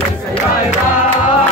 「バイ！」